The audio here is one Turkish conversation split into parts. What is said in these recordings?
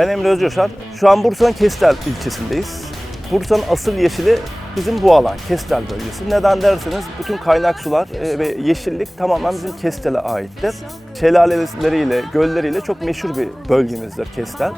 Ben Emre Özcoşar. Şu an Bursa'nın Kestel ilçesindeyiz. Bursa'nın asıl yeşili bizim bu alan, Kestel bölgesi. Neden derseniz bütün kaynak sular e, ve yeşillik tamamen bizim Kestel'e aittir. Şelaleleriyle, gölleriyle çok meşhur bir bölgemizdir Kestel.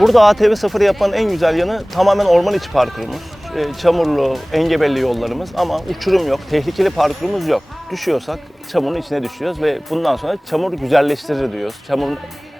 Burada ATV safari yapan en güzel yanı tamamen orman içi parkurumuz. E, Çamurlu, engebelli yollarımız ama uçurum yok, tehlikeli parkurumuz yok. Düşüyorsak çamurun içine düşüyoruz ve bundan sonra çamur güzelleştirir diyoruz. Çamurun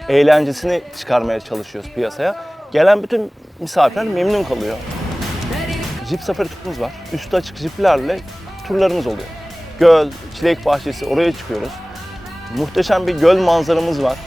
eğlencesini çıkarmaya çalışıyoruz piyasaya. Gelen bütün misafirler memnun kalıyor. Jip safari turumuz var. Üstü açık jiplerle turlarımız oluyor. Göl, çilek bahçesi oraya çıkıyoruz. Muhteşem bir göl manzaramız var.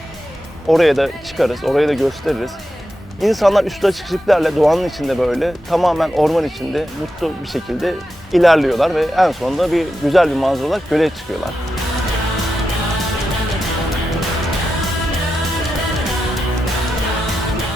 Oraya da çıkarız, oraya da gösteririz. İnsanlar üstü açık jiplerle doğanın içinde böyle tamamen orman içinde mutlu bir şekilde ilerliyorlar ve en sonunda bir güzel bir manzara olarak göle çıkıyorlar.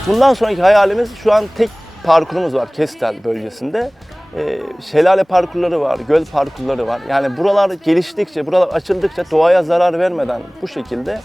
Bundan sonraki hayalimiz şu an tek parkurumuz var Kestel bölgesinde. Ee, şelale parkurları var, göl parkurları var. Yani buralar geliştikçe, buralar açıldıkça doğaya zarar vermeden bu şekilde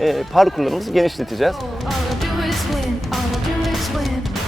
e, parkurlarımızı genişleteceğiz. win, all I do is win.